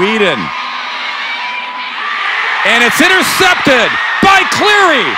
Whedon. And it's intercepted by Cleary.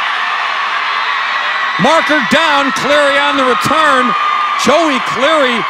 Marker down, Cleary on the return. Joey Cleary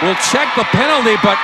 will check the penalty, but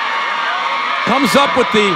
comes up with the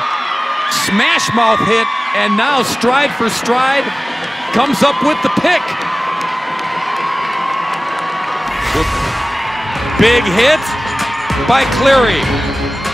smash mouth hit, and now stride for stride comes up with the pick. Big hit by Cleary.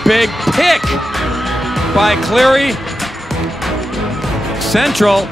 Big pick by Cleary. Central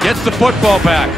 gets the football back.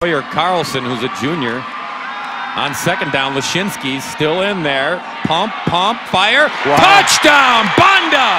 Sawyer Carlson, who's a junior, on second down. Lashinsky still in there. Pump, pump, fire. Wow. Touchdown, Banda!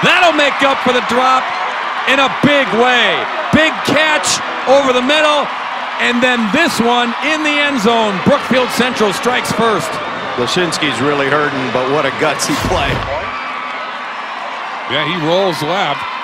That'll make up for the drop in a big way. Big catch over the middle. And then this one in the end zone. Brookfield Central strikes first. Lashinsky's really hurting, but what a gutsy play. Yeah, he rolls left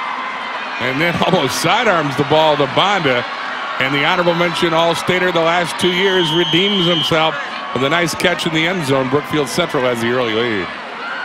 and then almost sidearms the ball to Banda. And the honorable mention all-stater the last two years redeems himself with a nice catch in the end zone. Brookfield Central has the early lead.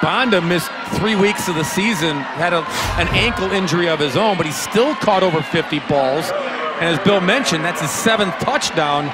Banda missed three weeks of the season, had a, an ankle injury of his own, but he still caught over 50 balls. And as Bill mentioned, that's his seventh touchdown.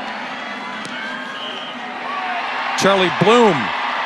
Charlie Bloom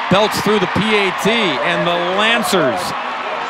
belts through the PAT, and the Lancers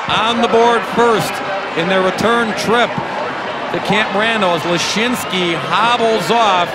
on the board first in their return trip to Camp Randall as Lashinsky hobbles off.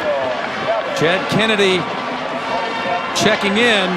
Chad Kennedy checking in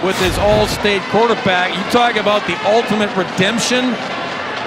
with his all-state quarterback. You talk about the ultimate redemption,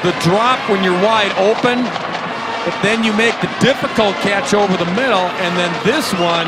the drop when you're wide open, but then you make the difficult catch over the middle, and then this one,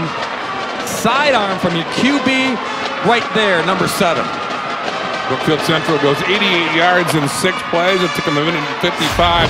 sidearm from your QB, right there, number seven. Brookfield Central goes 88 yards in six plays. It took him a minute and 55.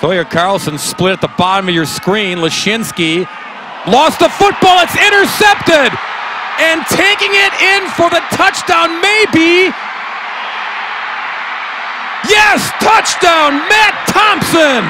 Sawyer Carlson split at the bottom of your screen. Lashinsky lost the football. It's intercepted. And taking it in for the touchdown, maybe. Yes, touchdown, Matt Thompson.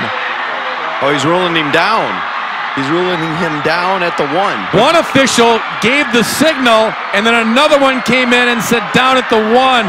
Oh, he's rolling him down. He's ruling him down at the one. One official gave the signal, and then another one came in and said down at the one.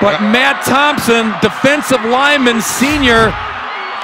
But Matt Thompson, defensive lineman, senior,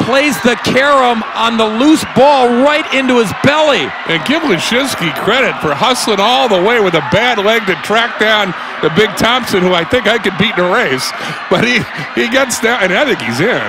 plays the carom on the loose ball right into his belly. And give Lashinsky credit for hustling all the way with a bad leg to track down the big Thompson, who I think I could beat in a race. But he, he gets down, and I think he's in.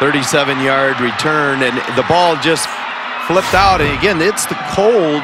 37 yard return, and the ball just flipped out. And again, it's the cold.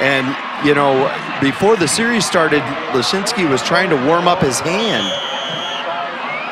And, you know, before the series started, Lashinsky was trying to warm up his hand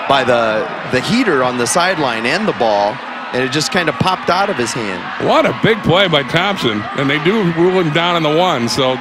by the, the heater on the sideline and the ball, and it just kind of popped out of his hand. What a big play by Thompson. And they do rule him down on the one, so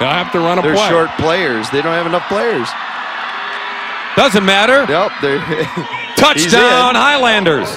they'll have to run a They're play. short players. They don't have enough players. Doesn't matter. Yep. They're Touchdown, in. Highlanders.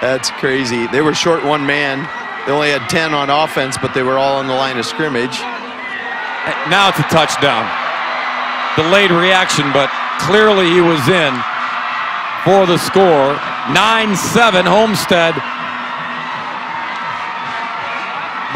That's crazy. They were short one man. They only had 10 on offense, but they were all on the line of scrimmage. Now it's a touchdown. Delayed reaction, but clearly he was in for the score. 9-7 Homestead.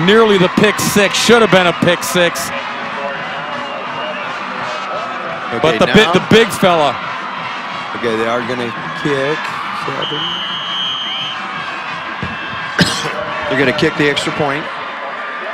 Nearly the pick six. Should have been a pick six. but Okay, the, bit, the big fella. Okay, they are going to kick. Seven. They're going to kick the extra point.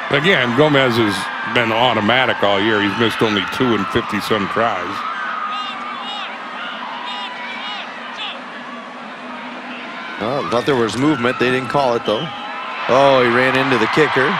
Again, Gomez has been automatic all year. He's missed only two and 50 some tries. Oh, thought there was movement. They didn't call it, though. Oh, he ran into the kicker.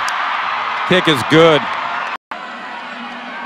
Kick is good.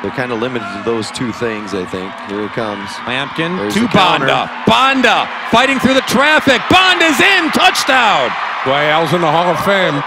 They're kind of limited to those two things, I think. Here it comes. Lampkin There's to the. Banda. Banda fighting through the traffic. Banda's in. Touchdown. Why Al's in the Hall of Fame.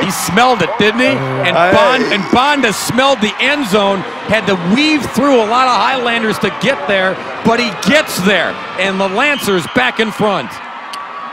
He smelled it, didn't he? And, Bond, and Banda smelled the end zone, had to weave through a lot of Highlanders to get there, but he gets there. And the Lancers back in front.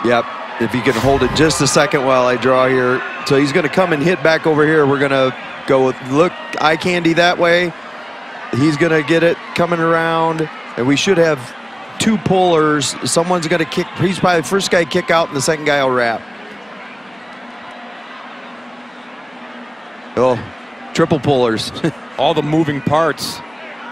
Yep. If you can hold it just a second while I draw here. So he's going to come and hit back over here. We're going to go with look eye candy that way. He's going to get it coming around. And we should have two pullers. Someone's going to kick. He's probably the first guy kick out and the second guy will wrap. Oh, triple pullers. All the moving parts.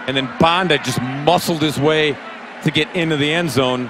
And then Banda just muscled his way to get into the end zone.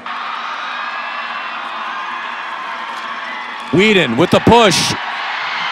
Whedon with the push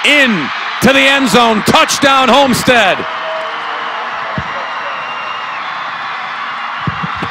in to the end zone. Touchdown, Homestead.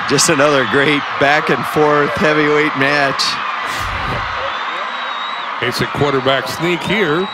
Just another great back and forth heavyweight match. It's a quarterback sneak here.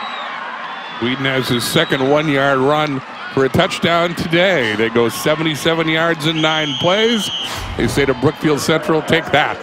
Whedon has his second one yard run for a touchdown today. They go 77 yards in nine plays. They say to Brookfield Central, take that.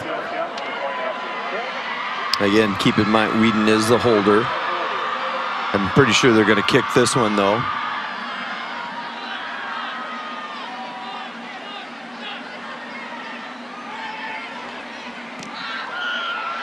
Again, keep in mind, Whedon is the holder. I'm pretty sure they're going to kick this one, though.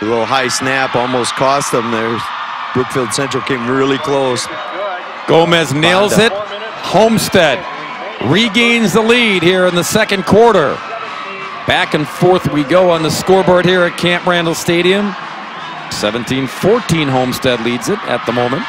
Little high snap almost cost them there. Brookfield Central came really close. Gomez nails it. Homestead regains the lead here in the second quarter. Back and forth we go on the scoreboard here at Camp Randall Stadium. 17-14 Homestead leads it at the moment.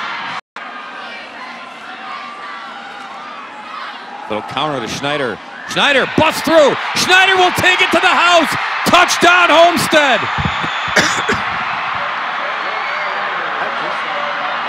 Little counter to Schneider. Schneider busts through. Schneider will take it to the house. Touchdown Homestead.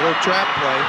Little trap play.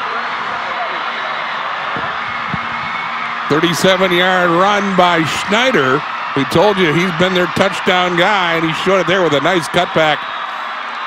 37 yard run by Schneider. We told you he's been their touchdown guy, and he showed it there with a nice cutback.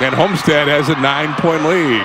And Homestead has a nine point lead.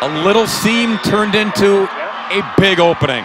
A little seam turned into a big opening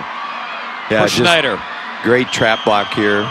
Yeah, for Schneider. great trap block here.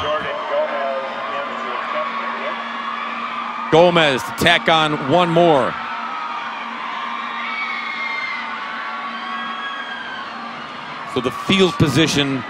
Gomez to tack on one more. So the field position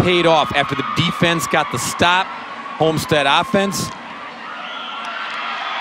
paid off after the defense got the stop. Homestead offense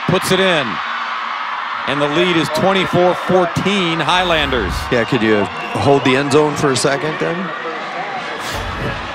puts it in. And the lead is 24-14 Highlanders. Yeah, could you hold the end zone for a second then?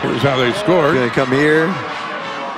Here's how they scored. Gonna come here.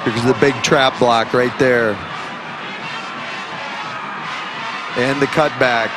Because the big trap block right there. And the cutback.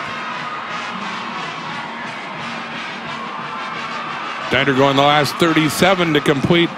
Schneider going the last 37 to complete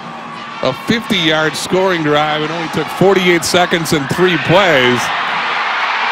a 50-yard scoring drive. It only took 48 seconds and three plays.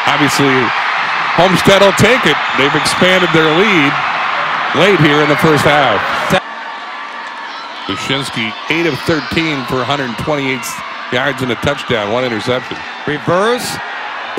Obviously, Homestead will take it. They've expanded their lead late here in the first half. Lashinsky, 8 of 13 for 128 yards and a touchdown, one interception. Reverse.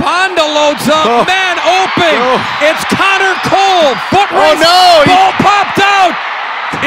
Banda loads up. Oh. Man open. No. It's Connor Kolb. Foot Oh, race. no. He- Ball popped out.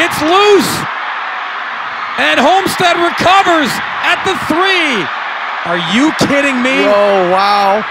It's loose. And Homestead recovers at the three. Are you kidding me? Oh, wow.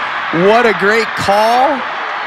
What a great call.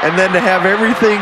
And then to have everything,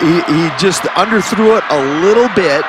he, he just underthrew it a little bit,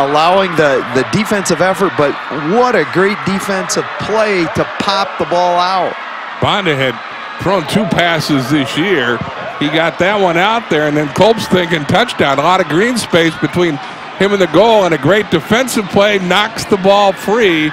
allowing the, the defensive effort, but what a great defensive play to pop the ball out. Banda had thrown two passes this year. He got that one out there, and then Kolb's thinking touchdown. A lot of green space between him and the goal, and a great defensive play knocks the ball free.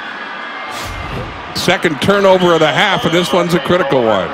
Second turnover of the half, and this one's a critical one.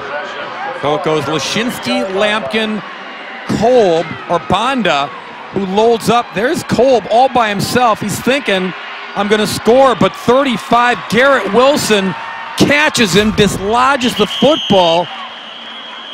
So it goes Lashinsky, Lampkin, Kolb, or Banda, who loads up. There's Kolb all by himself. He's thinking, I'm going to score, but 35, Garrett Wilson catches him, dislodges the football,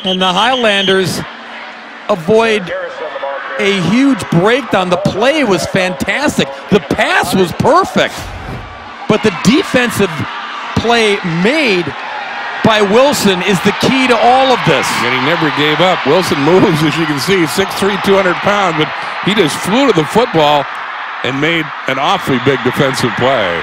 and the Highlanders avoid a huge breakdown. The play was fantastic. The pass was perfect. But the defensive play made by Wilson is the key to all of this. And he never gave up. Wilson moves, as you can see, 6'3", 200 pounds, but he just flew to the football and made an awfully big defensive play.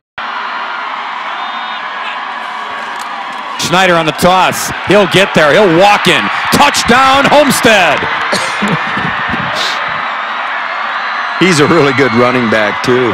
Schneider on the toss. He'll get there. He'll walk in. Touchdown, Homestead. He's a really good running back, too.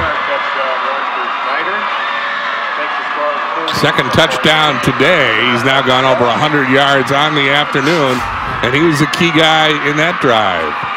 Second touchdown today. He's now gone over 100 yards on the afternoon, and he was a key guy in that drive.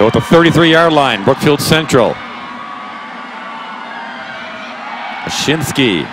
So at the 33-yard line, Brookfield Central. Shinsky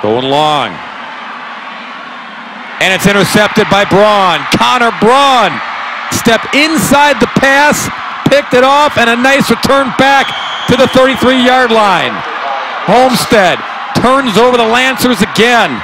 going long. And it's intercepted by Braun. Connor Braun step inside the pass, picked it off, and a nice return back to the 33 yard line. Homestead turns over the Lancers again.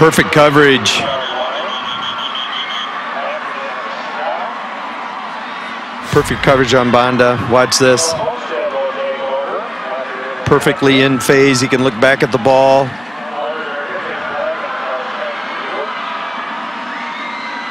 Perfect coverage. Perfect coverage on Banda. Watch this. Perfectly in phase. He can look back at the ball.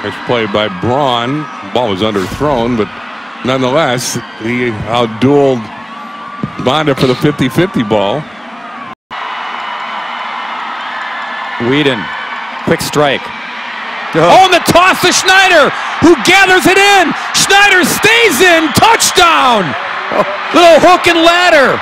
Nice play by Braun. Ball was underthrown, but nonetheless, he outdueled Banda for the 50-50 ball. Whedon, quick strike. Oh, and the toss to Schneider, who gathers it in. Schneider stays in. Touchdown. Little hook and ladder.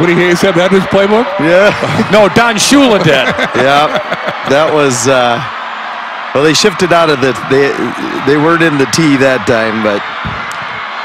Woody Hayes have that in his playbook? Yeah. No, Don Shula did. yeah. That was, uh, well, they shifted out of the, they, they weren't in the T that time, but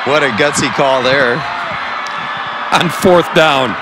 what a gutsy call there. on fourth down.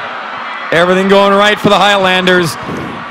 Everything going right for the Highlanders.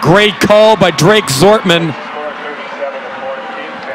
Great call by Drake Zortman.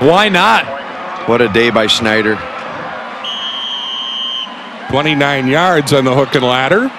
Why not? What a day by Schneider. 29 yards on the hook and ladder.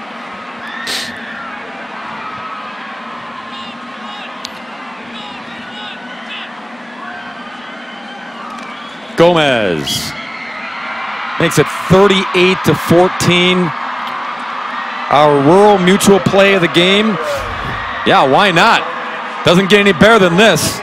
Gomez makes it 38 to 14. Our Rural Mutual play of the game. Yeah, why not? Doesn't get any better than this.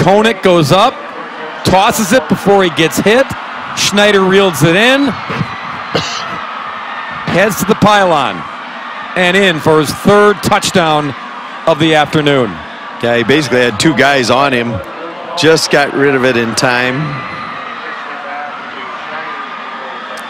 Koenig goes up, tosses it before he gets hit. Schneider reels it in, heads to the pylon, and in for his third touchdown of the afternoon. Yeah, he basically had two guys on him. Just got rid of it in time.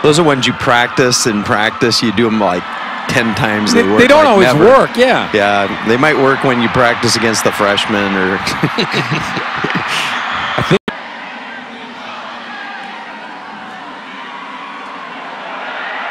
Those are ones you practice and practice. You do them like 10 times. They, They, work they don't like always never. work, yeah. Yeah, they might work when you practice against the freshmen or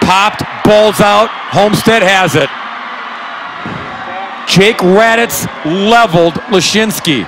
Popped, balls out. Homestead has it. Jake Raddatz leveled Lashinsky.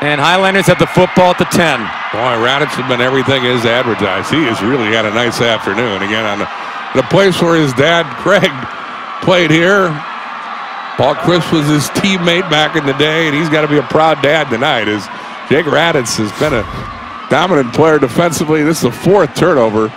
And Highlanders have the football at the 10. Boy, Raddatz has been everything is advertised. He has really had a nice afternoon. Again, on the, the place where his dad, Craig, played here. Paul Chryst was his teammate back in the day, and he's got to be a proud dad tonight. As Jake Raddatz has been a dominant player defensively. This is the fourth turnover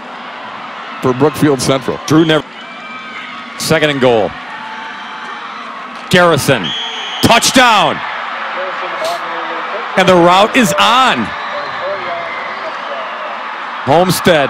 for Brookfield Central. Drew never. Second and goal. Garrison. Touchdown. And the route is on. Homestead.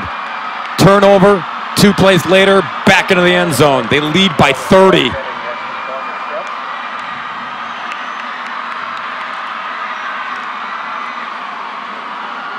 Turnover. Two plays later. Back into the end zone. They lead by 30.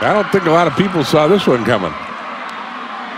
I don't think a lot of people saw this one coming.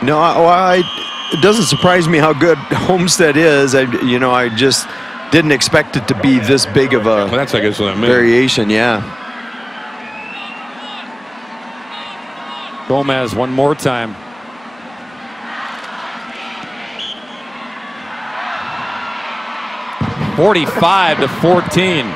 No, I, well, I, it doesn't surprise me how good Homestead is. I, you know, I just didn't expect it to be this big of Well, a that's, I guess, what I meant. variation. Yeah. Gomez one more time. Forty-five to fourteen.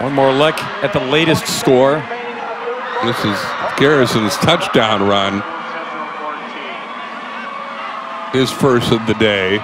One more look at the latest score. This is Garrison's touchdown run. His first of the day.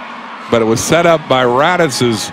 But it was set up by Raddatz's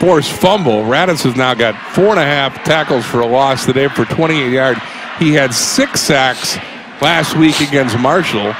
forced fumble. Raddatz has now got four and a half tackles for a loss today for 28 yards. He had six sacks last week against Marshall.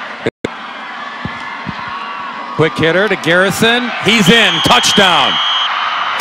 Quick hitter to Garrison. He's in. Touchdown.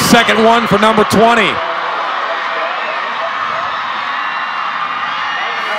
Second one for number 20.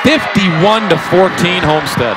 51 to 14 Homestead.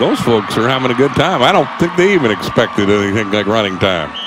Those folks are having a good time. I don't think they even expected anything like running time.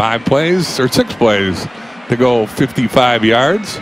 Five plays or six plays to go 55 yards.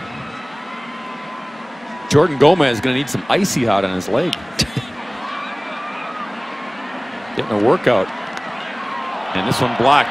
Jordan Gomez is going to need some icy hot on his leg. Getting a workout. And this one blocked.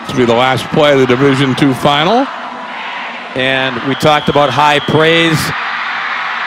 This will be the last play of the Division Two final. And we talked about high praise.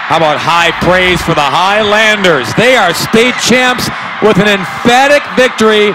How about high praise for the Highlanders? They are state champs with an emphatic victory.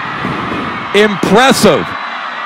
Impressive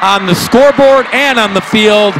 on the scoreboard and on the field.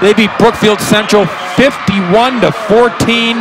They beat Brookfield Central 51 to 14.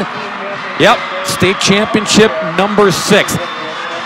Yep, state championship number six.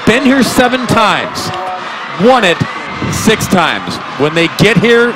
Been here seven times, won it six times. When they get here,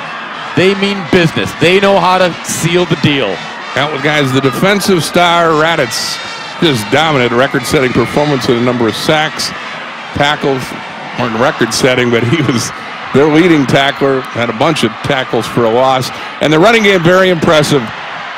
they mean business. They know how to seal the deal. Out with guys, the defensive star Raddatz just dominant record-setting performance with a number of sacks, tackles, weren't record-setting, but he was their leading tackler. Had a bunch of tackles for a loss, and the running game very impressive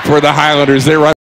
for the Highlanders. They run.